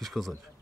Pisca os olhos.